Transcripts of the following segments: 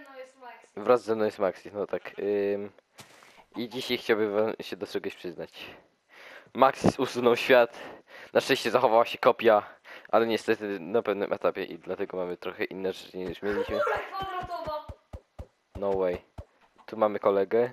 mną jest Max. Wraz ze mną jest Maxi, no tak. Ym, I dzisiaj chciałbym wam się do czegoś przyznać. Maxis usunął świat. Na szczęście zachowała się kopia, ale niestety na pewnym etapie i dlatego mamy trochę inne rzeczy niż mieliśmy. Kwadratowa. No way. Tu mamy kolegę.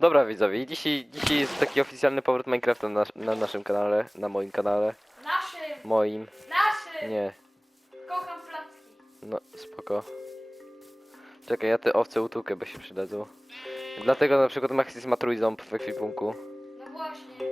Dobra widzowie, dzisiaj, dzisiaj jest taki oficjalny powrót Minecrafta na, na naszym kanale, na moim kanale, Naszym. moim, Naszym. nie, Kocham placki. no spoko. Czekaj, ja te owce utłukę, bo się przydadzą. Dlatego na przykład Maxis ma trójząb w ekwipunku. No właśnie.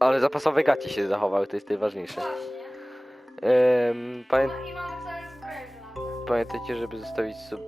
Ale zapasowe gaci się zachowały, to jest najważniejsze. Właśnie. Ehm, pamię No i mamy całe zbroje żelazne. pamiętajcie, żeby zostawić sub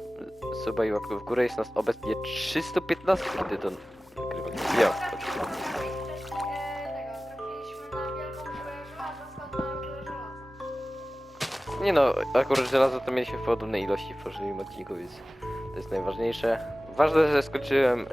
suba i łapkę w górę. Jest nas obecnie 315, kiedy to nagrywa. Ja. Nie no, akurat żelazo to mieliśmy w podobnej ilości w poprzednim odcinku, więc to jest najważniejsze. Ważne, że skończyłem e,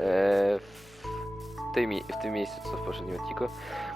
w, tej, w tym miejscu, co w poprzednim odcinku.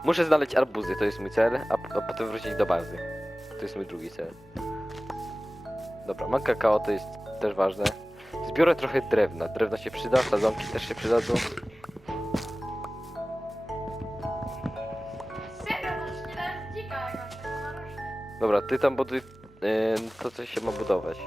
Muszę znaleźć arbuzy, to jest mój cel, a, a potem wrócić do bazy. To jest mój drugi cel. Dobra, mam kakao, to jest też ważne. Zbiorę trochę drewna. Drewno się przyda, sadzonki też się przydadzą. Dobra, ty tam buduj to, co się ma budować.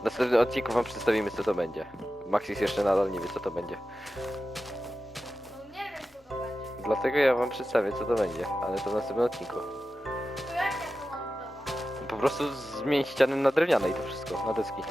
W następnym odcinku wam przedstawimy, co to będzie. Maxis jeszcze nadal nie wie, co to będzie. No nie wiem co to będzie. Dlatego ja wam przedstawię, co to będzie, ale to w następnym odcinku. To jak ja to mam budować? Po prostu zmienić ściany na drewniane i to wszystko, na deski. Ja,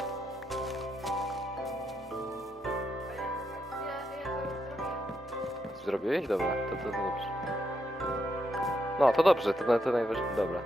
ja to już zrobiłem. Zrobiłeś? Dobra, to, to, to dobrze. No, to dobrze, to, to najważniejsze. Dobra.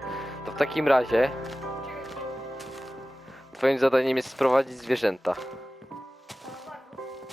To w takim razie twoim zadaniem jest sprowadzić zwierzęta.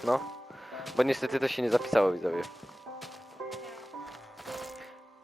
No. Bo niestety to się nie zapisało, widzowie.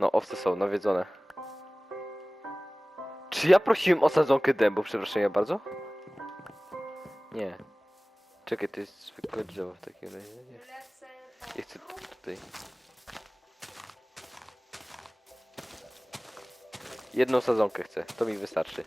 No, owce są nawiedzone. Czy ja prosiłem o sadzonkę dębu, przepraszam ja bardzo? Nie. Czekaj, to jest zwykłe drzewo w takim razie. Nie. Chcę tutaj. Jedną sadzonkę chcę, to mi wystarczy.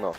No.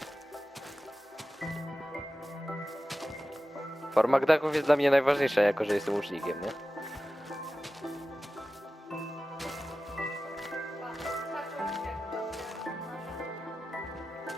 Farma gdaków jest dla mnie najważniejsza, jako że jestem łucznikiem, nie?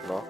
No.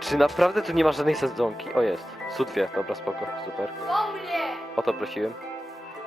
Czy naprawdę tu nie ma żadnej sadzonki? O jest. Sutwie, dobra, spoko, super. Do mnie! O to prosiłem.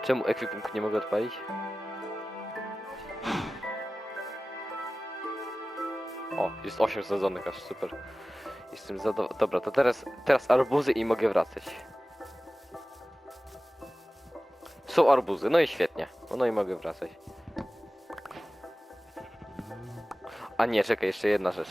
Czemu ekwipunku nie mogę odpalić? O, jest 8 sadzonek aż, super. Jestem zadowolony. Dobra, to teraz, teraz arbuzy i mogę wracać. Są arbuzy, no i świetnie. No i mogę wracać. A nie, czekaj, jeszcze jedna rzecz.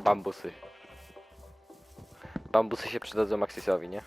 Bambusy. Bambusy się przydadzą Maxisowi, nie?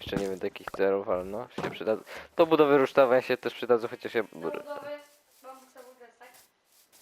Jeszcze nie wiem do jakich celów, ale no się przydadzą. Do budowy rusztowania się też przydadzą, chociaż ja... Do budowy bambusowych desek.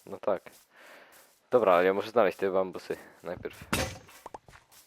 No tak. Dobra, ale ja muszę znaleźć te bambusy najpierw.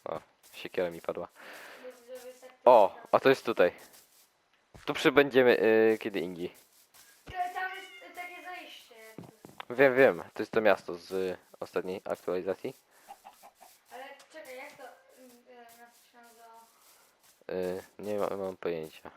O, siekiera mi padła. O, a to jest tutaj. Tu przybędziemy yy, kiedy indziej. Tam jest takie zajście. Wiem, wiem, to jest to miasto z y, ostatniej aktualizacji. Ale czekaj, jak to się nazywa? Yy, nie ma, mam pojęcia.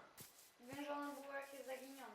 Wiem, że ono było jakieś zaginione.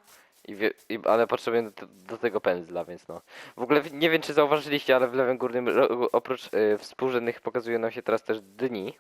I wie, i, ale potrzebuję do, do tego pędzla, więc no. W ogóle w- nie wiem czy zauważyliście, ale w lewym górnym rogu oprócz y, współrzędnych pokazuje nam się teraz też dni.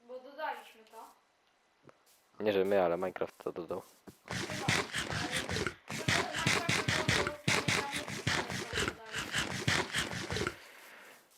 Bo dodaliśmy to. Nie że my, ale Minecraft to dodał.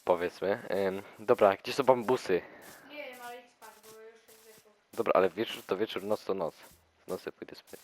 Powiedzmy. Ym, dobra, gdzie są bambusy? Nie wiem, ale idź spać, bo już jest wieczór. Dobra, ale wieczór to wieczór, noc to noc. W nocy pójdę spać.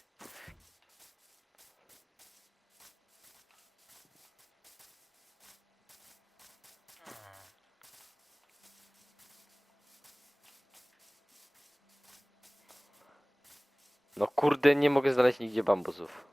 No kurde, nie mogę znaleźć nigdzie bambusów.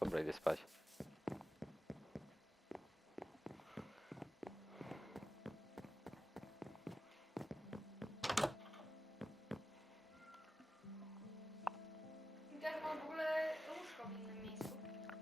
Dobra, idę spać.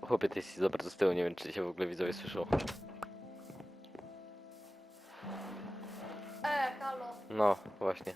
Chłopie, ty jesteś za bardzo z tyłu, nie wiem czy się w ogóle widzowie słyszą. No, właśnie.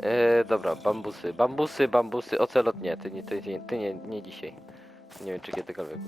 E, dobra, bambusy, bambusy, bambusy, ocelot nie, ty nie, ty, nie, ty nie, nie dzisiaj. Nie wiem czy kiedykolwiek.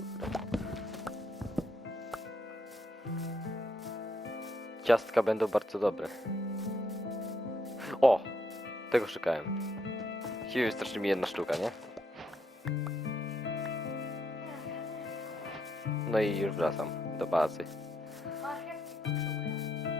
Ciastka będą bardzo dobre. O! Tego szukałem. Siły wystarczy mi jedna sztuka, nie? No i już wracam do bazy.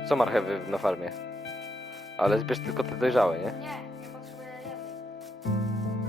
Co marchewy na farmie? Ale zbierz tylko te dojrzałe, nie? Nie, nie potrzebuję jednej.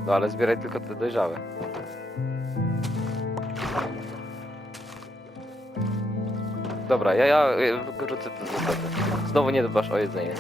No ale zbieraj tylko te dojrzałe. Dobra, ja, ja ja wrócę to zostawię. Znowu nie dbasz o jedzenie.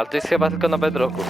Ale to jest chyba tylko na bedrocku.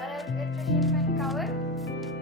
Ale wcześniej pękały,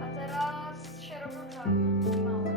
a teraz się robią czarne. Małe.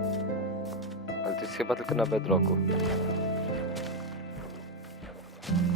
Ale to jest chyba tylko na bedrocku.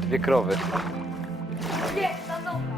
Dwie krowy. Nie, ta noga.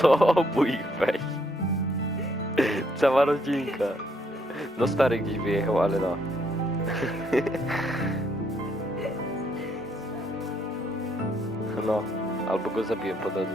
To obój ich weź. Cała rodzinka. No stary gdzieś wyjechał, ale. No, albo go zabiłem po drodze.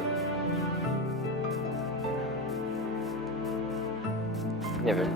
Nie wiem.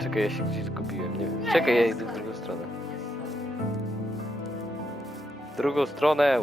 Czekaj, ja się gdzieś zgubiłem, nie wiem. Czekaj, ja idę w drugą stronę. W drugą stronę!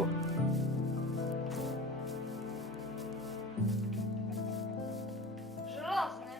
Żelazny.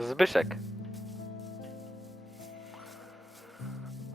Zbyszek.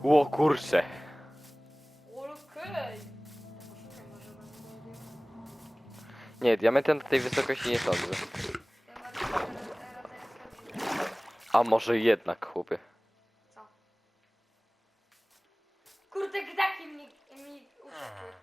Ło kurcze. Diamenty na tej wysokości nie sądzę. A może jednak, chłopie. Co? Kurde, gdaki mi, mi uciekły.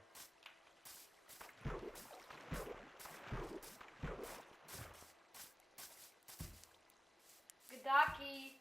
Gdaki.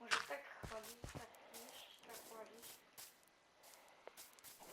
Może tak chodzić, tak iść, tak chodzić.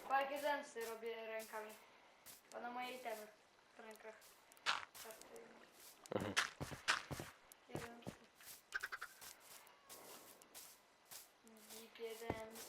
Jakie dęsy robię rękami. To na mojej temy w rękach. Tak, y, Mhm. Jeden. Dzipie dęs.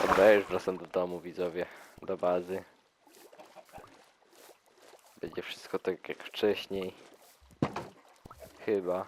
Dobra, ja już wracam do domu, widzowie. Do bazy. Będzie wszystko tak jak wcześniej. Chyba.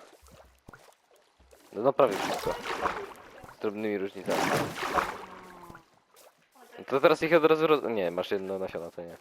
No, no prawie wszystko. Z drobnymi różnicami. No to teraz ich od razu roz... Nie, masz jedno nasiona, to nie.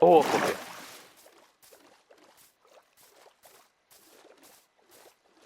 O, chłopie.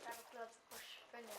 Tak, placko świnia.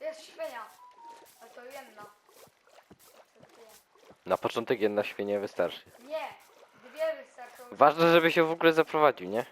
Jest świnia. A to jedna. Akceptuję. Na początek jedna świnia wystarczy. Nie, dwie wystarczą. Ważne, żeby się w ogóle zaprowadził, nie?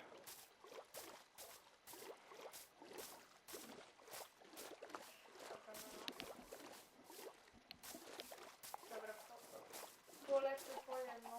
Dobra, po- polecę po jedną.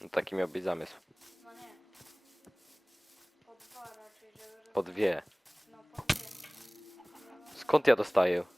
No, taki miał być zamysł. No nie. Po dwa raczej, żeby... Po dwie. No po dwie. Skąd ja dostaję?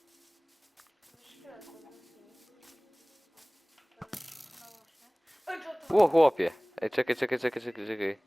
Ło, chłopie. Ej, czekaj, czekaj, czekaj, czekaj, czekaj.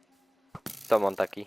Co mam taki?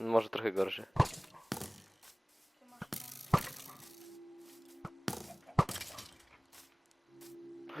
Może trochę gorszy.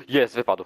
Jest, wypadł.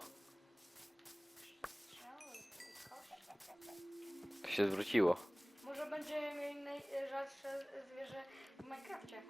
To się zwróciło. Może będziemy mieli najrzadsze zwierzę w Minecrafcie.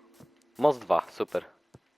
Most 2, super.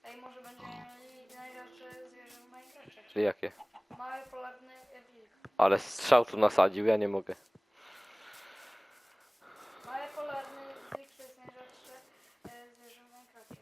Ej, może będziemy mieli najrzadsze zwierzę w Minecrafcie. Czyli jakie? Mały polarny wilk. Ale strzał tu nasadził, ja nie mogę. Mały polarny wilk to jest najrzadsze e, zwierzę w Minecrafcie.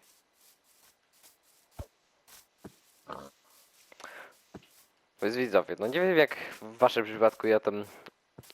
Więc widzowie, no nie wiem jak w waszym przypadku, ja tam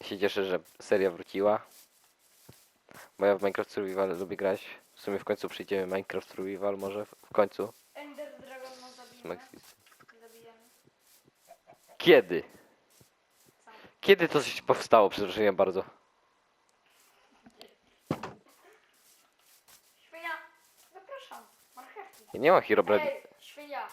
się cieszę, że seria wróciła. Bo ja w Minecraft Survival lubię grać. W sumie w końcu przyjdziemy Minecraft Survival może, w końcu. Ender Dragon Z zabijemy. Maxis. Kiedy? Kiedy to coś powstało, przepraszam bardzo. Świnia, zapraszam. Marchewki. Nie mam Herobrine. Ej, świnia.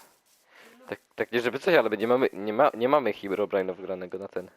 Tak, tak nie żeby coś, ale nie mamy, nie ma, nie mamy Herobrine'a wgranego na ten,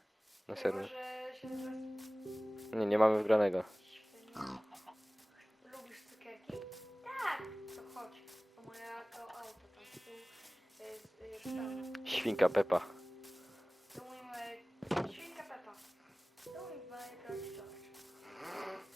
na serwer. że się Nie, nie mamy wgranego. świnia. Lubisz cukierki? Tak. To chodź. To moje to auto tam z tyłu tam. Świnka Pepa.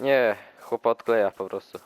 Nie, chłopa odkleja po prostu.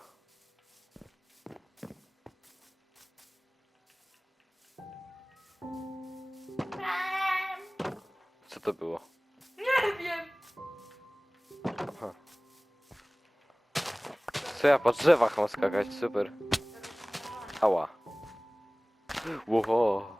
Co to było? Nie wiem. Aha. Co ja po drzewach mam skakać, super. Ała. Łoho.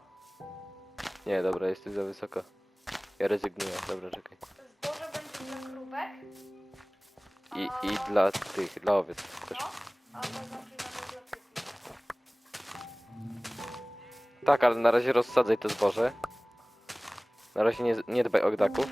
Nie, dobra, jesteś za wysoko. Ja rezygnuję, dobra, czekaj. I, i dla tych, dla owiec też. Tak, ale na razie rozsadzaj to zboże. Na razie nie, nie dbaj o gdaków.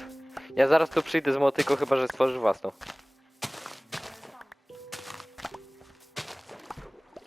Ja zaraz tu przyjdę z motyką, chyba że stworzysz własną.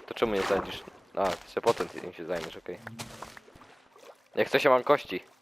To czemu nie zajdziesz? A, jeszcze potem ty im się zajmiesz, okej. Jak coś, ja mam kości.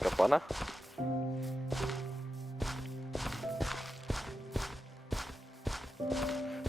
Na kapłana?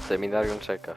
Seminarium czeka.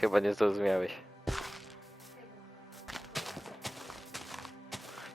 Chyba nie zrozumiałeś.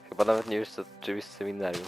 Chyba nawet nie wiesz co, czym jest seminarium.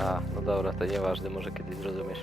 A, no dobra, to nieważne, może kiedyś zrozumiesz.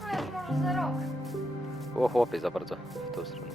No już może za rok. O chłopie, za bardzo w tą stronę.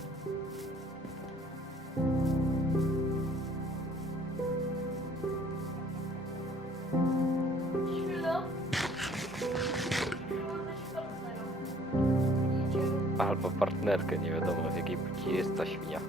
Partnerkę, nie wiadomo w jakiej płci jest ta świnia.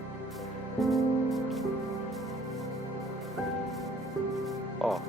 O.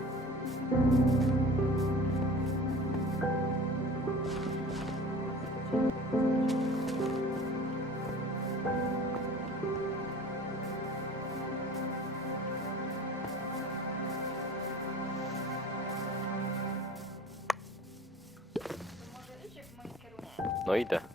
No idę.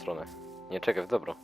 Stronę. Nie, czekaj, w cisza.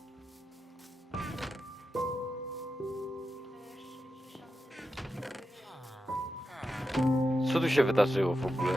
Co tu się wydarzyło w ogóle?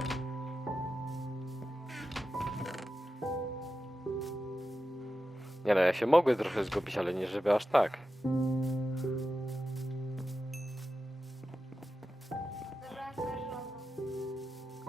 Nie no, ja się mogłem trochę zgubić, ale nie żeby aż tak.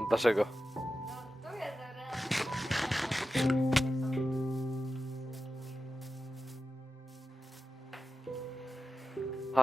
Dlaczego?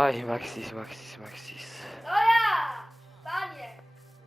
Aj, Maxis, Maxis, Maxis. To ja! Panie!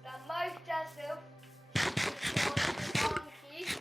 Za moich czasów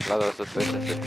Nadal są twoje czasy.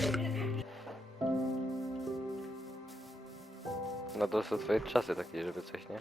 Nadal są twoje czasy takie, żeby coś, nie?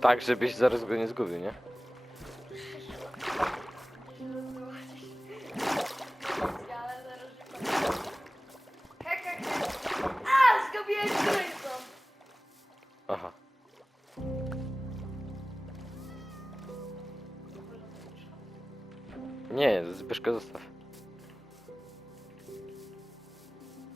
Tak, żebyś zaraz go nie zgubił, nie?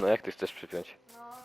No jak ty chcesz przypiąć? No,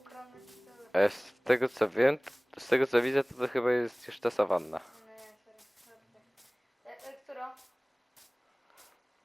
ukrany ci. E, z tego co wiem, z tego co widzę, to, to chyba jest już ta sawanna. Nie, sorry. E, która?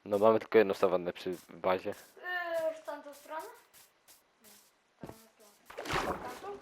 No mamy tylko jedną sawannę przy bazie. E, w tamtą stronę? Nie, tam jest las. Tamtą?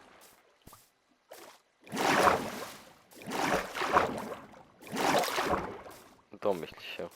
Domyśl się.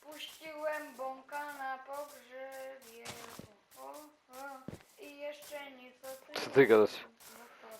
Puściłem bąka na pogrzebie. O, o, I jeszcze nic o tym. Co ty gadasz?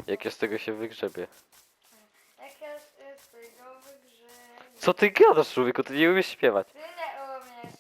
Jak ja z tego się wygrzebie? Jak ja z tego wygrzebię. Co ty gadasz, człowieku? Ty nie umiesz śpiewać. Ty nie umiesz.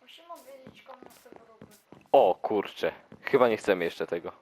Musimy wiedzieć komu to wróbmy. O kurcze. Chyba nie chcemy jeszcze tego.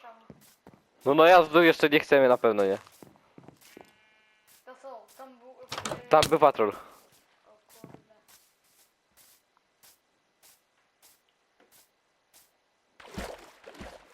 Czemu? No no jazdu jeszcze nie chcemy na pewno, nie? To co? Tam był... Tam był patrol. O kurde.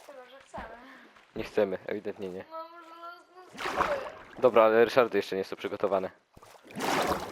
Chyba, że chcemy. Nie chcemy, ewidentnie nie. No może nas Dobra, ale Ryszardy jeszcze nie są przygotowane.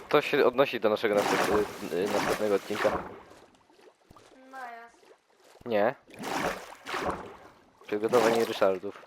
To się odnosi do naszego następnego odcinka. Nie. Przygotowanie Ryszardów.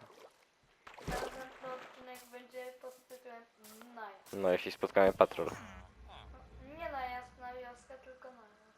Następny odcinek będzie pod tytułem Najazd. No jeśli spotkamy patrol. Nie najazd na wioskę, tylko najazd.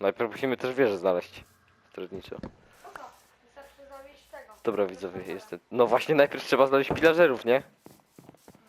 Najpierw musimy też wieżę znaleźć. Strażniczo. No co? Wystarczy zabić tego. Dobra widzowie, jestem. No właśnie najpierw trzeba znaleźć pillagerów, nie?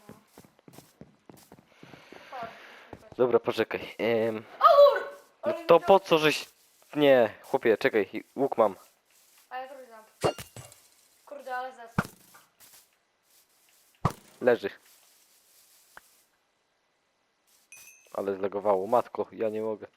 No. Chodź. Dobra, poczekaj. Aur! no to po co żeś... Nie, chłopie, czekaj, łuk mam. A ja drugi zamk. Kurde, ale zes. Leży. Ale zlegowało. Matko, ja nie mogę.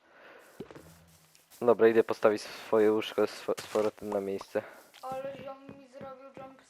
Dobra, idę postawić swoje łóżko z z powrotem na miejsce. Ale ziom mi zrobił jumpscare'a.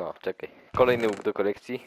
No, czekaj. Kolejny łuk do kolekcji.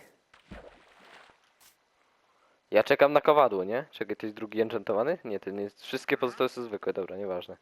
Ja czekam na kowadło, nie? Czekaj, to jest drugi enchantowany? Nie, ten jest... Wszystkie pozostałe są zwykłe, dobra, nieważne.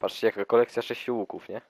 Patrzcie, jaka kolekcja sześciu łuków, nie?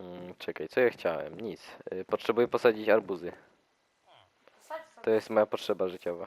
Mm, czekaj, co ja chciałem? Nic. Y, Potrzebuję posadzić arbuzy. To jest moja potrzeba życiowa.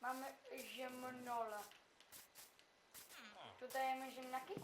Mamy ziemnole. Tu dajemy ziemniaki?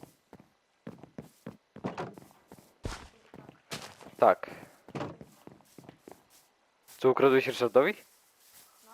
Tak. Co ukradłeś Ryszardowi? No.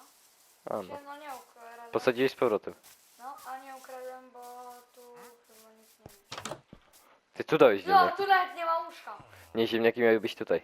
A no. Się, no nie ukradłem. Posadziłeś z powrotem. No, a nie ukradłem, bo tu chyba nic nie ma. Ty tu dałeś No, ziemniaki. tu nawet nie ma łóżka. Nie, ziemniaki miały być tutaj.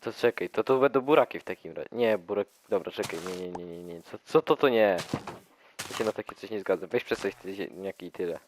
To czekaj, to to będą buraki w takim razie. Nie, burek... Dobra, czekaj, nie, nie, nie, nie, nie. Co, co to to nie? Ja się na takie coś nie zgadzam. Weź przestań te ziemniaki i tyle.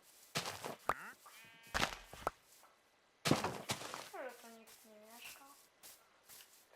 Może tu nikt nie mieszka.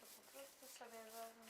To po prostu sobie wezmę.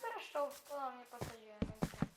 Zresztą ponownie posadziłem, więc nie.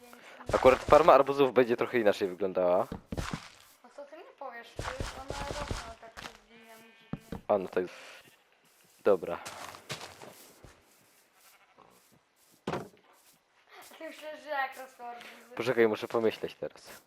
Więc nie. Akurat farma arbuzów będzie trochę inaczej wyglądała. No co ty nie powiesz? Przecież one rosną tak z dniami dziwnie. A no tak. Dobra. Myślisz, że jak arbuzy? Poczekaj, muszę pomyśleć teraz.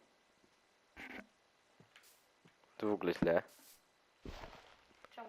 Tu w ogóle źle.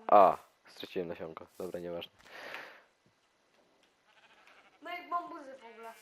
A, straciłem nasionko. Dobra, nieważne. No i bambuzy w ogóle.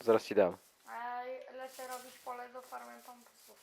Zaraz ci dam. A lecę robić pole do farmy bambusów.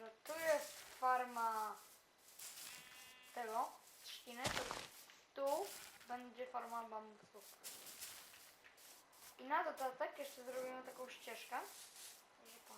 Że tu jest farma tego, trzciny, to tu będzie farma bambusów. I na dodatek jeszcze zrobimy taką ścieżkę. że pa.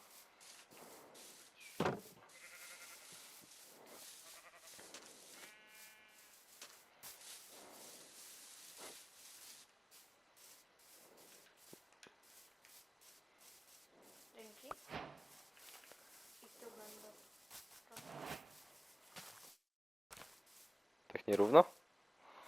Nierówno?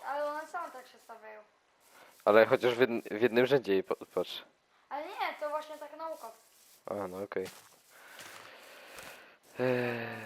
Ale one same tak się stawiają. Ale chociaż w, jedn w jednym rzędzie jej po- patrz. Ale nie, to właśnie tak nauka. A, no okej. Ech.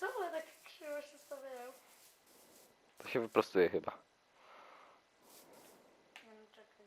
Co one tak krzywo się stawiają? To się wyprostuje chyba. Nie wiem, czekaj.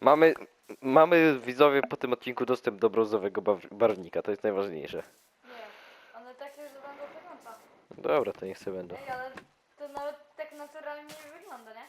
Mamy, mamy widzowie po tym odcinku dostęp do brązowego baw- barwnika, to jest najważniejsze. Nie, one tak już będą wygląda. Dobra, to niech sobie będą. Ej, ale to nawet tak naturalnie nie wygląda, nie?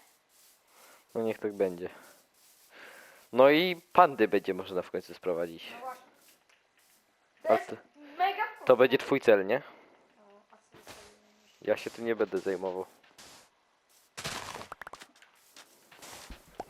No niech tak będzie. No i pandy będzie można w końcu sprowadzić. No właśnie. A To jest to- mega To będzie twój cel, nie? O, a co jest to? Ja się tym nie będę zajmował.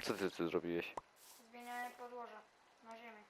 Co ty tu zrobiłeś? Zmienianie podłoża na ziemię.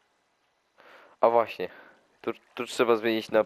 A właśnie. Tu, tu trzeba zmienić na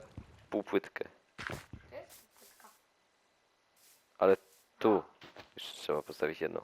półpłytkę. To jest płytka. Ale tu jeszcze trzeba postawić jedną.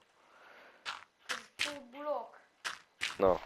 To jest pół blok. No.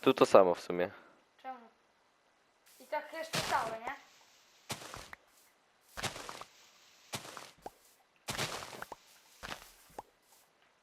Tu to samo w sumie. Czemu? I tak jeszcze całe, nie?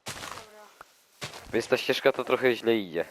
Dobra, Więc ta ścieżka to trochę źle idzie.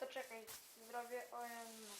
to czekaj. Zrobię o jedno.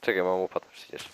Czekaj, mam łopatę przecież.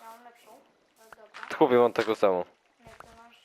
Ja mam lepszą. Ale dobra. Chłopie, mam taką samą. Nie, ty masz...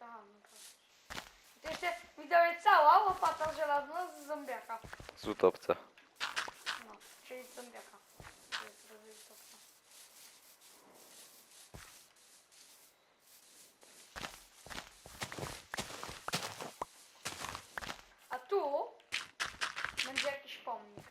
Aha, no to... To jeszcze mi daje cała łopata żelazna z zombiaka. Z utopca. No, czyli z zombiaka. To jest rozwiązanie. A tu będzie jakiś pomnik.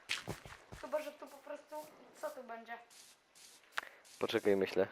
Chyba, że tu po prostu... Co tu będzie? Poczekaj, myślę.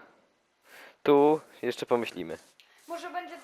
Tu jeszcze pomyślimy. Może będzie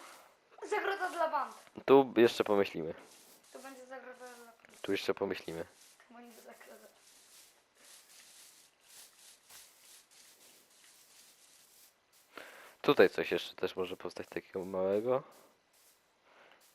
zagroda dla band. Tu jeszcze pomyślimy. Tu będzie zagroda dla... Tu jeszcze pomyślimy. Tu będzie zagroda. Tutaj coś jeszcze też może powstać takiego małego.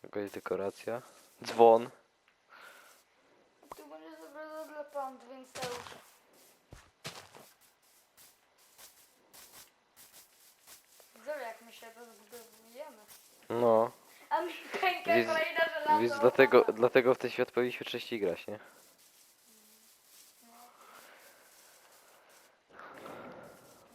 Jakaś dekoracja. Dzwon. Tu będzie zagroda dla band, więc to już... Zobacz jak my się rozbudowujemy. No. A mi pęka Więc, kolejna żelazo. więc dlatego, dlatego w ten świat powinniśmy częściej grać, nie?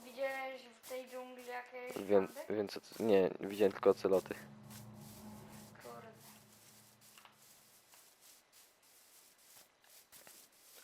Widziałeś w tej dżungli jakieś Wie, bandy? nie, widziałem tylko oceloty. Kurde.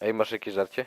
Ej, masz jakieś żarcie?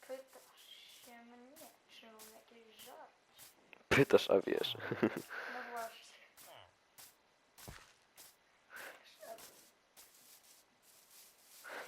Pytasz się mnie, czy mam jakieś żart? Pytasz, a wiesz. No właśnie.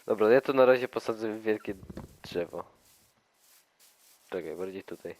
Dobra, ja tu na razie posadzę wielkie drzewo. Czekaj, bardziej tutaj.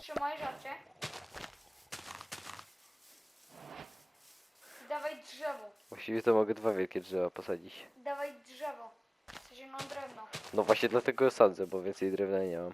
Trzymaj żarcie. Dawaj drzewo. Właściwie to mogę dwa wielkie drzewa posadzić. Dawaj drzewo. W sensie no drewno. No właśnie dlatego sadzę, bo więcej drewna nie mam.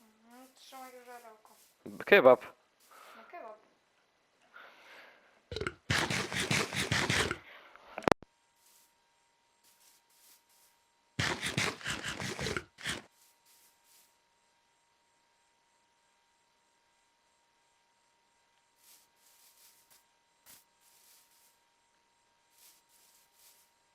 Mhm, trzymaj żarełko. Kebab!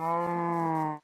Dobra,